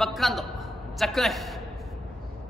バックハンドジャックナイフ。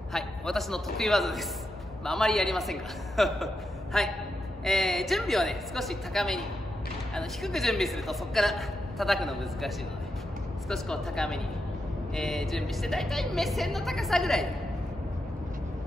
はい私の得意技です、まあ、あまりやりませんが。はい、えー、準備をね少し高めにあの低く準備するとそこから叩くの難しいので少しこう高めに、えー、準備して大体目線の高さぐらいで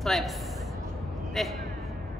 捉えます。で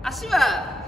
足は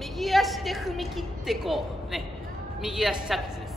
右足で踏み切ってこうね右足着地です。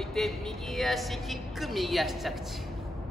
いて右足キック右足着地。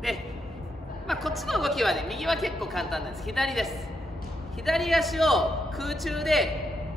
で、まあ、こっちの動きはね右は結構簡単なんです。左です。左足を空中で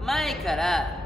前から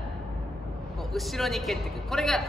こう後ろに蹴っていくこれが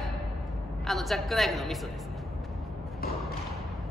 あのジャックナイフのミソです。ね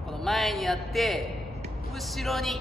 この前にやって後ろに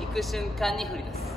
行く瞬間に振り出す。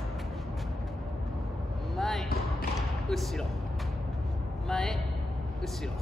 前後ろ。前後ろ。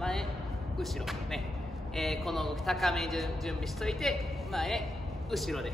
前後ろね、えー、この動き高めに準備しといて前後ろで、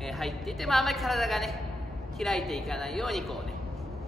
えー、入っていて、まあ、あまり体がね開いていかないようにこうね、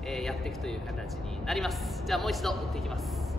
えー、やっていくという形になります。じゃあもう一度打っていきます。